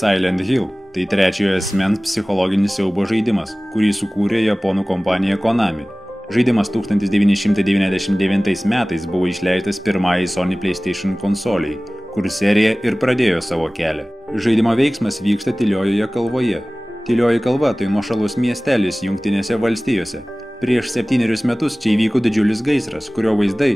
Silent Hill tai trečiojo esmens psichologinis siaubo žaidimas, kurį sukūrė japonų kompanija Konami. Žaidimas 1999 metais buvo išleistas pirmąjį Sony PlayStation konsoliai, kur serija ir pradėjo savo kelią. Žaidimo veiksmas vyksta tyliojoje kalvoje. Tylioji kalva tai nuošalus miestelis Junktinėse valstijose. Prieš septynerius metus čia įvyko didžiulis gaisras, kurio vaizdai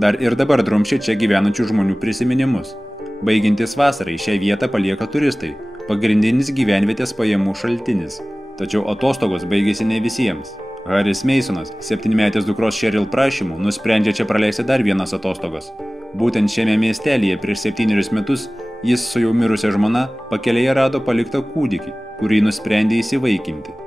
dar ir dabar drumšia čia gyvenančių žmonių prisiminimus. Baigintis vasarai šią vietą palieka turistai, pagrindinis gyvenvietės pajamų šaltinis. Tačiau atostogos baigėsi ne visiems. Haris Meisonas, septynmetės dukros Sheryl prašymų, nusprendžia čia praleisti dar vienas atostogas. Būtent šiame miestelėje prieš septynerius metus jis su jau mirusia žmona pakelėje rado paliktą kūdikį, kurį nusprendė įsivaikinti.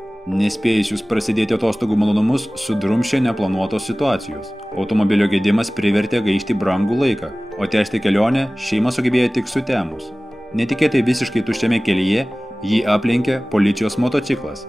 Nespėjusius prasidėti atostogų malonumus sudrumšė neplanuotos situacijos. Automobilio gedimas privertė gaišti brangų laiką, o tęsti kelionę šeima sugebėjo tik sutemus. Netikėtai visiškai tuščiame kelyje jį aplenkė policijos motociklas.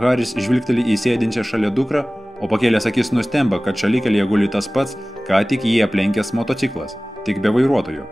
Haris žvilgteli į sėdinčią šalia dukrą, o pakėlęs akis nustemba, kad šalikelėje guli tas pats, ką tik jį aplenkęs motociklas, tik be vairuotojo.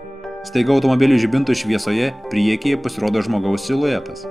Staiga automobilių žibintų šviesoje priekyje pasirodo žmogaus siluetas.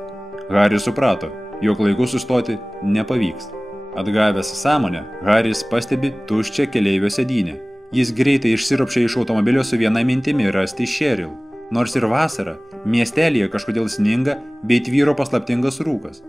Haris suprato, jog laiku sustoti nepavyks. Atgavęs sąmonę, Haris pastebi tuščią keleivio sėdynę. Jis greitai išsiropšė iš automobilio su viena mintimi rasti Sheryl. Nors ir vasara, miestelėje kažkodėl sninga bei tvyro paslaptingas rūkas.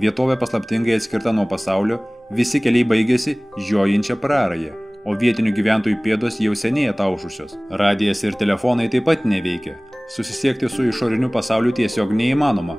Vietovė paslaptingai atskirta nuo pasaulio, visi keliai baigėsi žiojinčią prarąją, o vietinių gyventojų pėdos jau seniai ataušusios. Radijas ir telefonai taip pat neveikia. Susisiekti su išoriniu pasauliu tiesiog neįmanoma.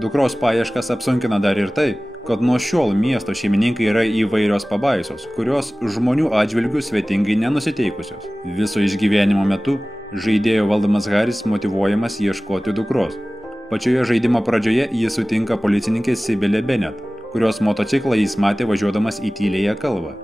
Dukros paieškas apsunkina dar ir tai, kad nuo šiol miesto šeimininkai yra įvairios pabaisos, kurios žmonių atžvilgių svetingai nenusiteikusios. Viso išgyvenimo metu Žaidėjo valdomas Haris motivuojamas ieškoti dukros. Pačioje žaidimo pradžioje jis sutinka policininkė Sibelė Bennett, kurios motociklą jis matė važiuodamas į tylėją kalvą.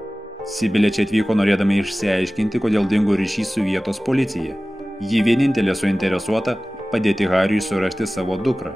Sibelė čia atvyko norėdama išsiaiškinti, kodėl dingo ryšys su vietos policija. Ji vienintelė suinteresuota padėti Hariui surasti savo dukrą.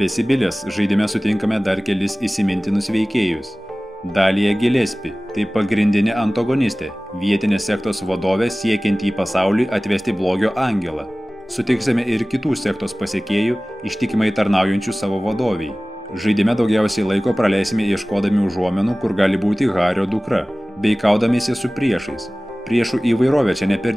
Be Sibilės žaidime sutinkame dar kelis įsimintinus veikėjus. Dalija Gillespie – tai pagrindinė antagonistė, vietinė sektos vadovė siekiant į pasaulį atvesti blogio angelą. Sutiksime ir kitų sektos pasiekėjų, ištikimai tarnaujančių savo vadoviai. Žaidime daugiausiai laiko praleisime ieškodami užuomenų, kur gali būti Hario dukra, bei kaudamiesi su priešais. Priešų įvairovė čia ne per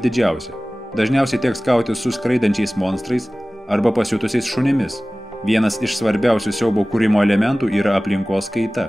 didžiausia. Dažniausiai teks kauti su skraidančiais monstrais arba pasiutusiais šunimis. Vienas iš svarbiausių siaubo kūrimo elementų yra aplinkos kaita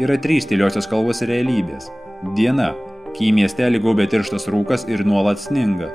yra trys tyliosios kalvos realybės. Diena, kai į miestelį gaubė tirštas rūkas ir nuolat sninga.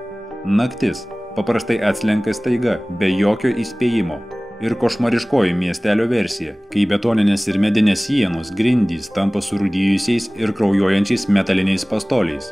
Naktis, paprastai atslenka staiga, be jokio įspėjimo. Ir košmariškoji miestelio versija, kai betoninės ir medinės sienos grindys tampa surūdyjusiais ir kraujuojančiais metaliniais pastoliais.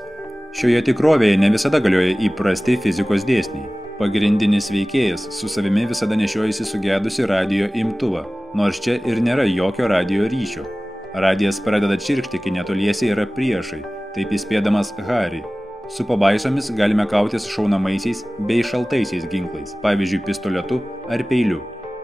Šioje tikrovėje ne visada galioja įprasti fizikos dėsniai. Pagrindinis veikėjas su savimi visada nešiojasi sugedusi radio imtuvą, nors čia ir nėra jokio radio ryšio. Radijas pradeda čirkti, kai netoliese yra priešai, taip įspėdamas Harry. Su pabaisomis galime kautis šaunamaisiais bei šaltaisiais ginklais, pavyzdžiui, pistoletu ar peiliu.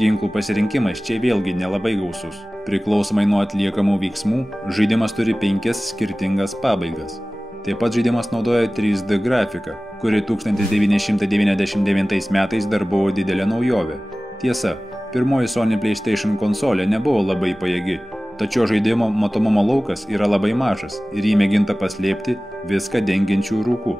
Ginklų pasirinkimas čia vėlgi nelabai gausus. Priklausomai nuo atliekamų veiksmų, žaidimas turi penkias skirtingas pabaigas. Taip pat žaidimas naudoja 3D grafiką, kuri 1999 metais dar buvo didelė naujovė. Tiesa, pirmoji Sony PlayStation konsolė nebuvo labai pajėgi Tačiau žaidimo matomumo laukas yra labai mažas ir jį mėginta paslėpti viską dengiančių rūkų.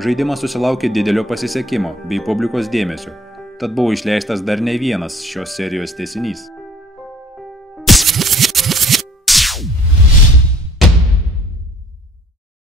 Žaidimas susilaukė didelio pasisekimo bei publikos dėmesio, tad buvo išleistas dar ne vienas šios serijos tesinys.